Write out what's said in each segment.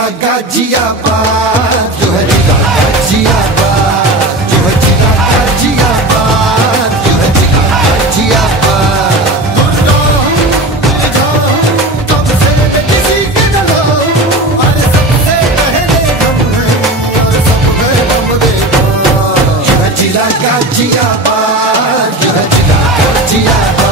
Jagadiabá.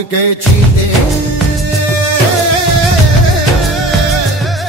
खून के छींटे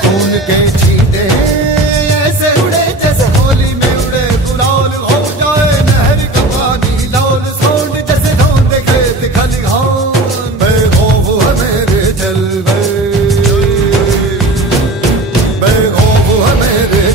खून के छींटे ऐसे उड़े जैसे होली में उड़े गुलाल हो जाए। नहर का पानी लाल जैसे है मेरे मेरे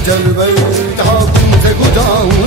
से गुजाऊं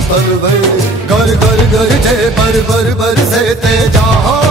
कर कर जे पर पर पर से तेजा बास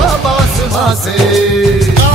fazer.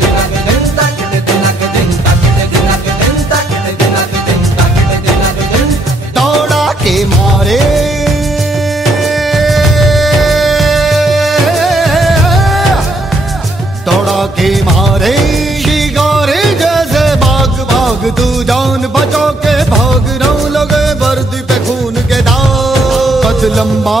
बचो के भाग रहा लगे वर्दी पे खून के दाग। कद लंबा,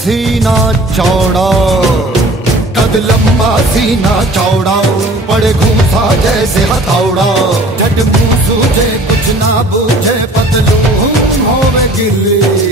सीना चौड़ा। कद लंबा, सीना चौड़ा, पड़े घूसा जैसे हथौड़ा। जट मुँह सूझे, कुछ ना बूझे पतलू होवे गिल्ली।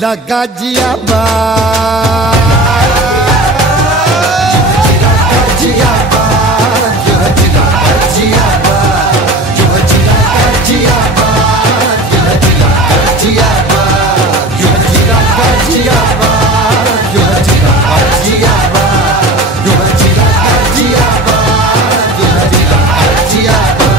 है जिला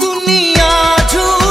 दुनिया झूठ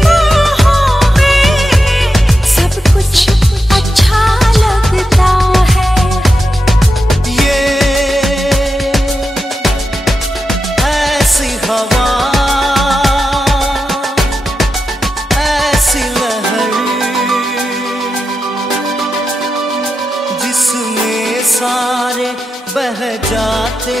सारे बह जाते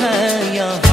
हैं यहाँ।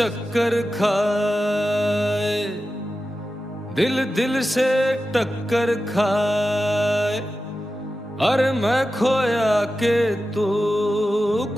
चक्कर खाए दिल दिल से टक्कर खाए अरे मैं खोया के तू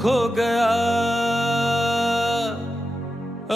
खो गया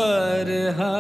अरे हाँ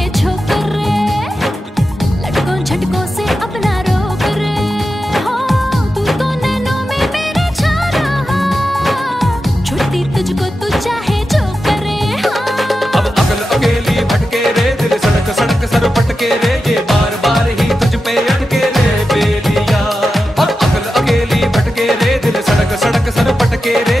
que ve